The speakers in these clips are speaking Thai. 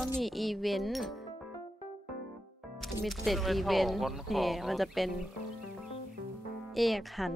ก็มีอีเวนต์มีเต็ดทำไมอีเวนต์ของคนของเนี่ยมันจะเป็นเอกหัน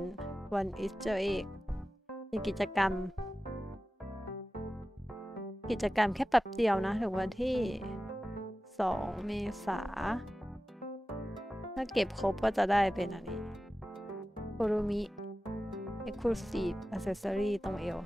วันอิสเจอเอกมีกิจกรรม กิจกรรมแค่แป๊บเดียวนะ ถึงวันที่ 2 เมษา ถ้าเก็บครบก็จะได้เป็นอันนี้โครุมิ Exclusive Accessory ตรงเอว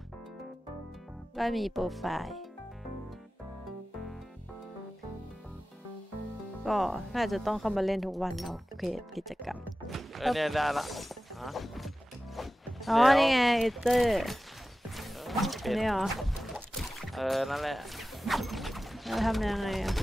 ก็มีโปรไฟล์ ก็น่าจะต้องเข้ามาเล่นทุกวันเอาเควสกิจกรรมเออเนี่ยได้ละฮะอ๋อแล้วนี่ไงเอเจอร์เอออัเป็นนนี้เหรอเออนั่นแหละเราทำยังไงอะ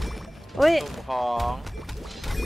อุ้ยสุ่มของ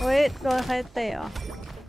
อุ้ยโดนใครเตะเหรอ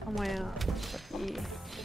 ทำไมอะกด E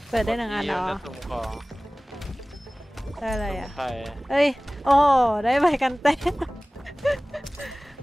เปิดได้หนึ่งอันเหรอจะสุ่มของได้อะไรอะใครเอ้ยโอ้ได้ใบกันเต้น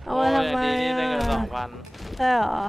เอามาทำไมโอ้ยดีนี่ได้เงินสอะ องพัน ใช่เหรอ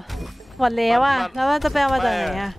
หมดแล้วอะมันแล้วมันจะไปเอามาจากไหนอะ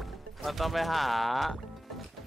เราต้องไปหา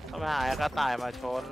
ต้องไปหาไอ้กระต่ายมาชน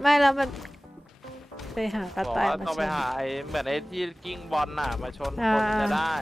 ไม่แล้วมัน ไปหากระบอกต่ายว่ามาต้องชไปนหาไอ้เหมือนไอ้ที่กิ้งบอลน่ะมาชนอ่าคนจะได้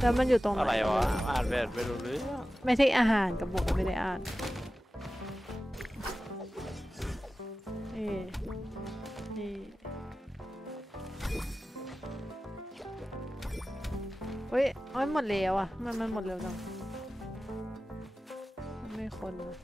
แล้วมันอยู่ตรงไหนอะไรวะอ่านแบบไม่รู้เรื่องไม่ใช่อาหารกับบุกไม่ได้อ่านนี่นี่ ฮ้ยโอ้ยหมดแล้วอะ มันมันหมดเร็วจังมันไม่คนวะ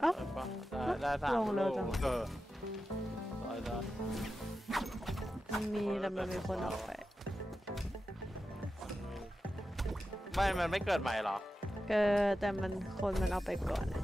เอ้าได้ปะได้ได้สามลงเร็วจังลูกเออได้ได้มันมีแต่มันมีคนเอาไป ไม่ มันไม่เกิดใหม่เหรอ เกิดแต่มันคนมันเอาไปก่อนอะ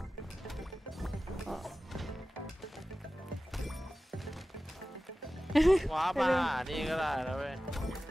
ว้าร์ปมาหานี่ก็ได้นะเว้ย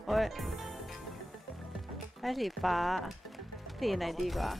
โอ้ยให้สีฟ้า สีไหนดีกว่า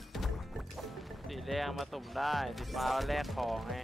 สีแดงมาสุ่มได้ สีฟ้าแลกของไง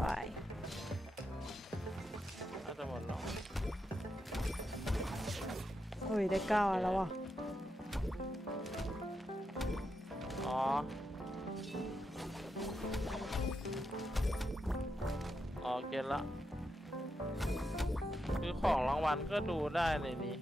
วายน่าจะหมดแล้วโอ้ยได้เก้าอันแล้วอะ อ๋ออ๋อ เก็ตละ คือของรางวัลก็ดูได้ในนี้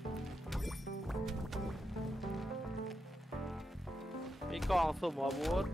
มีกล่องสุ่มอาวุธ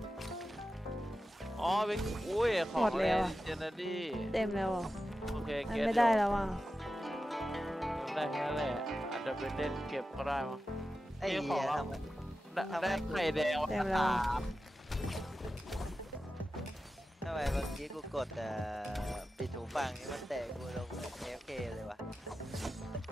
อ๋อเป็นอุ้ย ของหมดแล้วอะ เจนนารี่เต็มแล้วอะโอเคมันเก็ตไม่ได้แล้วอะได้แค่นั้นแหละ อาจจะเป็นเล่นเก็บก็ได้มั้ง ไอ้นี่ขเหี้องยเราทำไม ได้ทำไม ได้ไข่แดงเต็มแล้วสามทำ ไมเมื่อกี้กูกดเอ่อปิดหูฟังนี่มันแตะกูลง AFK เลยวะ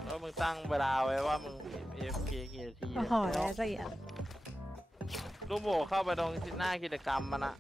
แล้วมึงตั้งเวลาไว้ว่ามึง AFK กี่นาทีโอ้โหได้สักอย่างลูกโบเข้าไปตรงที่หน้ากิจกรรมมันอะ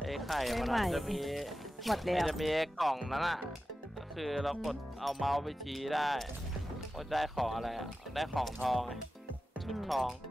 ไอ้ไข่มันไม่อะใหม่จะมี หมดแล้ว มันจะมีไอ้กล่องนั้นอะก็คือเรากดเอาเมาส์ไปชี้ได้ว่าได้ของอะไรอะได้ของทองไงชุดทองมี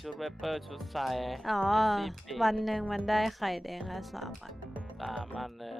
ชุดเวเปอร์ชุดใส่อ๋อสีปีกวันหนึ่งมันได้ไข่แดงละสามอันสามอันเลย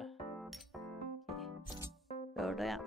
เดี๋ยวเรื่อง